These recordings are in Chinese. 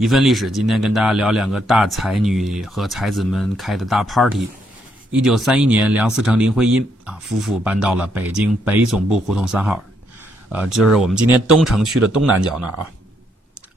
一份历史，今天跟大家聊两个大才女和才子们开的大 party。一九三一年，梁思成、林徽因啊夫妇搬到了北京北总部胡同三号，呃，就是我们今天东城区的东南角那儿啊。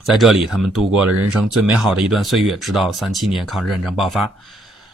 在这里，他们度过了人生最美好的一段岁月，直到三七年抗日战争爆发。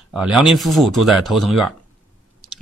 啊，梁林夫妇住在头层院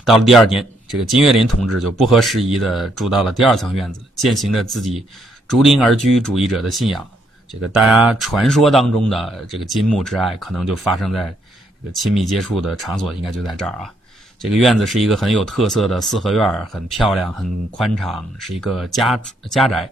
到了第二年，这个金岳霖同志就不合时宜的住到了第二层院子，践行着自己竹林而居主义者的信仰。这个大家传说当中的这个金木之爱，可能就发生在这个亲密接触的场所，应该就在这儿啊。这个院子是一个很有特色的四合院，很漂亮，很宽敞，是一个家家宅。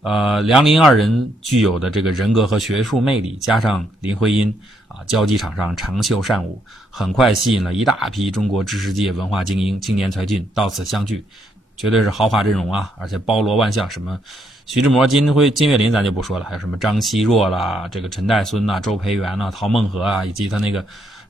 呃，梁林二人具有的这个人格和学术魅力，加上林徽因啊，交际场上长袖善舞，很快吸引了一大批中国知识界文化精英、青年才俊到此相聚，绝对是豪华阵容啊！而且包罗万象，什么。徐志摩、金辉、金岳霖，咱就不说了，还有什么张奚若啦，这个陈岱孙呐、周培源呐、陶孟和啊，以及他那个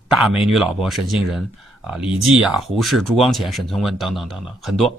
大美女老婆沈杏仁啊、李济啊、胡适、朱光潜、沈从文等等等等，很多。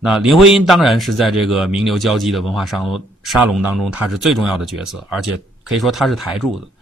那林徽因当然是在这个名流交际的文化沙龙沙龙当中，她是最重要的角色，而且可以说她是台柱子。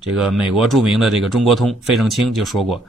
这个美国著名的这个中国通费正清就说过，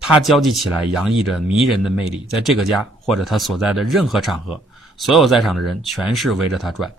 她交际起来洋溢着迷人的魅力，在这个家或者她所在的任何场合，所有在场的人全是围着她转。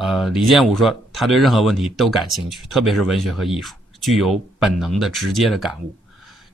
呃，李建武说，他对任何问题都感兴趣，特别是文学和艺术，具有本能的直接的感悟。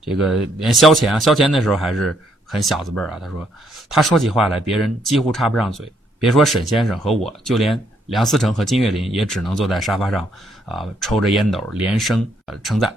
这个连萧乾啊，萧乾那时候还是很小子辈儿啊。他说，他说起话来，别人几乎插不上嘴。别说沈先生和我，就连梁思成和金岳霖也只能坐在沙发上啊，抽着烟斗，连声呃称赞。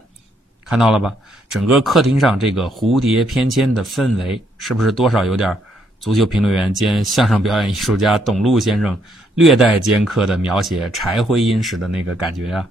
看到了吧？整个客厅上这个蝴蝶翩跹的氛围，是不是多少有点？足球评论员兼相声表演艺术家董路先生略带尖刻的描写柴徽因时的那个感觉啊，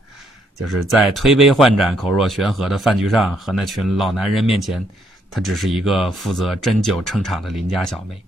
就是在推杯换盏、口若悬河的饭局上，和那群老男人面前，他只是一个负责斟酒撑场的邻家小妹。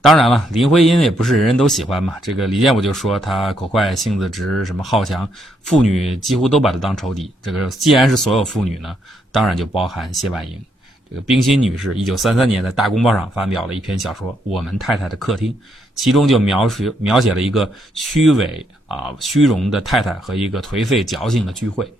当然了，林徽因也不是人人都喜欢嘛。这个李建武就说她口快、性子直、什么好强，妇女几乎都把她当仇敌。这个既然是所有妇女呢，当然就包含谢婉莹。这个冰心女士，一九三三年在《大公报》上发表了一篇小说《我们太太的客厅》，其中就描述描写了一个虚伪啊、虚荣的太太和一个颓废矫情的聚会。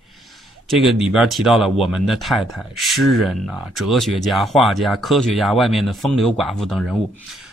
这个里边提到了我们的太太、诗人啊、哲学家、画家、科学家，外面的风流寡妇等人物，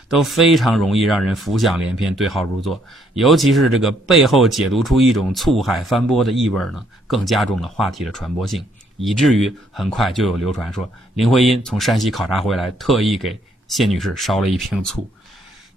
都非常容易让人浮想联翩、对号入座。尤其是这个背后解读出一种醋海翻波的意味呢，更加重了话题的传播性。以至于很快就有流传说，林徽因从山西考察回来，特意给谢女士烧了一瓶醋。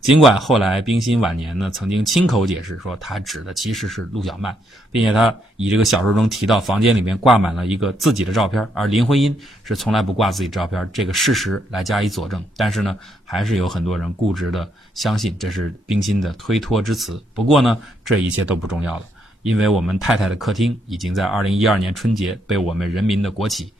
尽管后来冰心晚年呢，曾经亲口解释说，她指的其实是陆小曼，并且她以这个小说中提到房间里面挂满了一个自己的照片，而林徽因是从来不挂自己照片这个事实来加以佐证。但是呢，还是有很多人固执的相信这是冰心的推脱之词。不过呢，这一切都不重要了。因为我们太太的客厅已经在二零一二年春节被我们人民的国企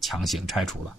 强行拆除了。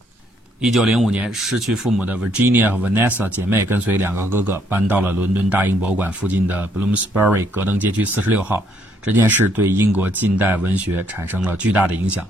一九零五年，失去父母的 Virginia 和 Vanessa 姐妹跟随两个哥哥搬到了伦敦大英博物馆附近的 Bloomsbury 格登街区四十六号。这件事对英国近代文学产生了巨大的影响。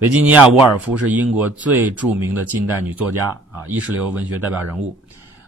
维吉尼亚·沃尔夫是英国最著名的近代女作家啊，意识流文学代表人物，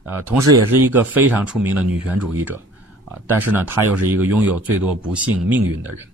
呃，同时也是一个非常出名的女权主义者。啊，但是呢，他又是一个拥有最多不幸命运的人。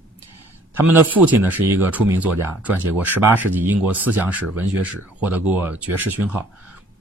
他们的父亲呢是一个出名作家，撰写过十八世纪英国思想史、文学史，获得过爵士勋号。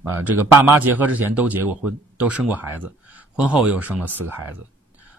啊，这个爸妈结合之前都结过婚，都生过孩子，婚后又生了四个孩子。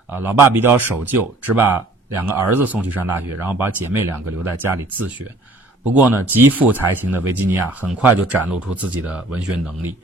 啊，老爸比较守旧，只把两个儿子送去上大学，然后把姐妹两个留在家里自学。不过呢，极富才情的维吉尼亚很快就展露出自己的文学能力。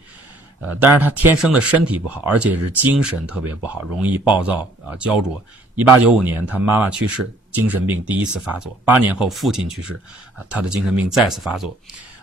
呃，但是他天生的身体不好，而且是精神特别不好，容易暴躁啊，焦灼。一八九五年，他妈妈去世，精神病第一次发作。八年后，父亲去世，啊，他的精神病再次发作，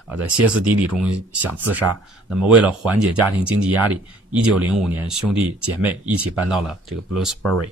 啊，在歇斯底里中想自杀。那么，为了缓解家庭经济压力，一九零五年，兄弟姐妹一起搬到了这个 Bluesbury。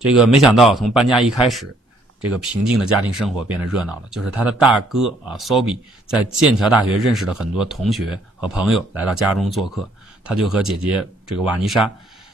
这个没想到，从搬家一开始。这个平静的家庭生活变得热闹了。就是他的大哥啊，Sobi 在剑桥大学认识了很多同学和朋友，来到家中做客。他就和姐姐这个瓦妮莎，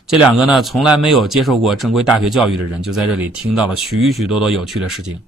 这两个呢从来没有接受过正规大学教育的人，就在这里听到了许许多多有趣的事情。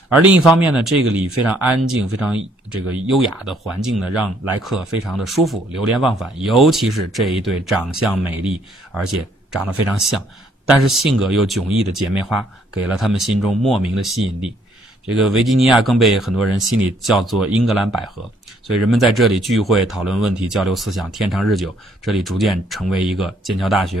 而另一方面呢，这个里非常安静、非常这个优雅的环境呢，让来客非常的舒服、流连忘返。尤其是这一对长相美丽，而且长得非常像。但是性格又迥异的姐妹花，给了他们心中莫名的吸引力。这个维吉尼亚更被很多人心里叫做英格兰百合，所以人们在这里聚会、讨论问题、交流思想，天长日久。这里逐渐成为一个剑桥大学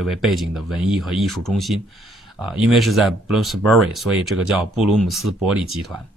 为背景的文艺和艺术中心。啊，因为是在 Bloomsbury，所以这个叫布鲁姆斯伯里集团。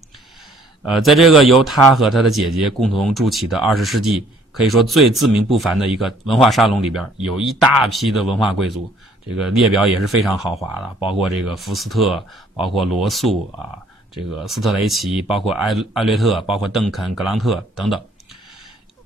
呃，在这个由他和他的姐姐共同筑起的二十世纪可以说最自命不凡的一个文化沙龙里边，有一大批的文化贵族，这个列表也是非常豪华的，包括这个福斯特，包括罗素啊，这个斯特雷奇，包括埃埃略特，包括邓肯、格朗特等等。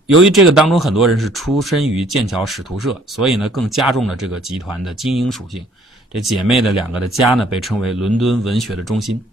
由于这个当中很多人是出身于剑桥使徒社，所以呢，更加重了这个集团的精英属性。这姐妹的两个的家呢，被称为伦敦文学的中心。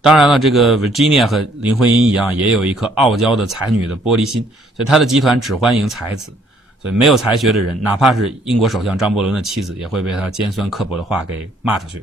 当然了，这个 Virginia 和林徽因一样，也有一颗傲娇的才女的玻璃心，所以她的集团只欢迎才子。所以没有才学的人，哪怕是英国首相张伯伦的妻子，也会被他尖酸刻薄的话给骂出去。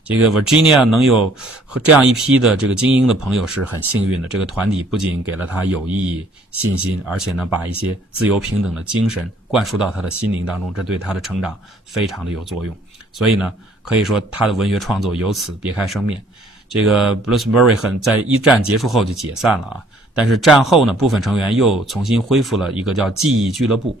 这个 Virginia 能有这样一批的这个精英的朋友是很幸运的。这个团体不仅给了他有益信心，而且呢，把一些自由平等的精神灌输到他的心灵当中，这对他的成长非常的有作用。所以呢，可以说他的文学创作由此别开生面。这个 Bloomsbury 很在一战结束后就解散了啊，但是战后呢，部分成员又重新恢复了一个叫记忆俱乐部，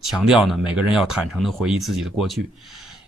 强调呢每个人要坦诚的回忆自己的过去。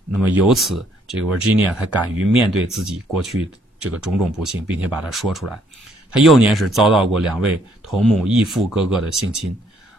那么由此，这个 Virginia 才敢于面对自己过去这个种种不幸，并且把它说出来。他幼年时遭到过两位同母异父哥哥的性侵，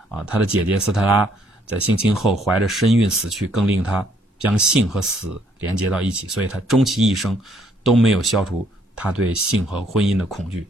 啊，他的姐姐斯特拉在性侵后怀着身孕死去，更令他。将性和死连接到一起，所以他终其一生都没有消除他对性和婚姻的恐惧。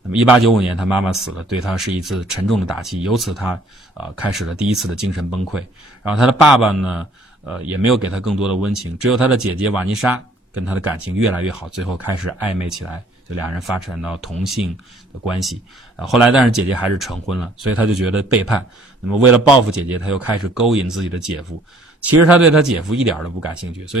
那么，一八九五年，他妈妈死了，对他是一次沉重的打击，由此他呃开始了第一次的精神崩溃。然后，他的爸爸呢，呃，也没有给他更多的温情，只有他的姐姐瓦妮莎跟他的感情越来越好，最后开始暧昧起来，就两人发展到同性的关系。啊，后来但是姐姐还是成婚了，所以他就觉得背叛。那么，为了报复姐姐，他又开始勾引自己的姐夫。其实他对他姐夫一点都不感兴趣，所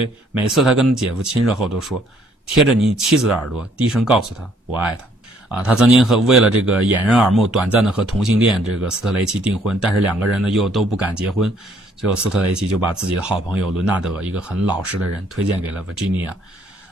以每次他跟姐夫亲热后都说：“贴着你妻子的耳朵，低声告诉她我爱她。”啊，他曾经和为了这个掩人耳目，短暂的和同性恋这个斯特雷奇订婚，但是两个人呢又都不敢结婚，最后斯特雷奇就把自己的好朋友伦纳德，一个很老实的人，推荐给了 Virginia。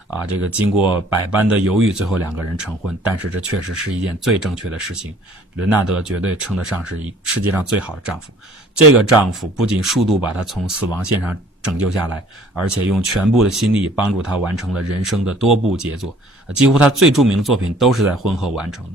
啊，这个经过百般的犹豫，最后两个人成婚。但是这确实是一件最正确的事情。伦纳德绝对称得上是一世界上最好的丈夫。这个丈夫不仅数度把他从死亡线上拯救下来，而且用全部的心力帮助他完成了人生的多部杰作。几乎他最著名的作品都是在婚后完成。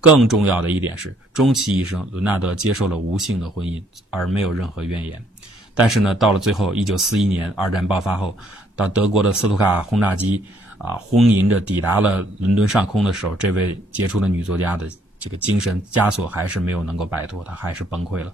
更重要的一点是，终其一生，伦纳德接受了无性的婚姻，而没有任何怨言。但是呢，到了最后，一九四一年二战爆发后。到德国的斯图卡轰炸机啊轰吟着抵达了伦敦上空的时候，这位杰出的女作家的这个精神枷锁还是没有能够摆脱，她还是崩溃了，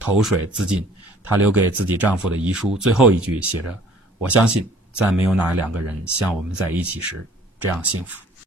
投水自尽。她留给自己丈夫的遗书最后一句写着：“我相信，再没有哪两个人像我们在一起时这样幸福。”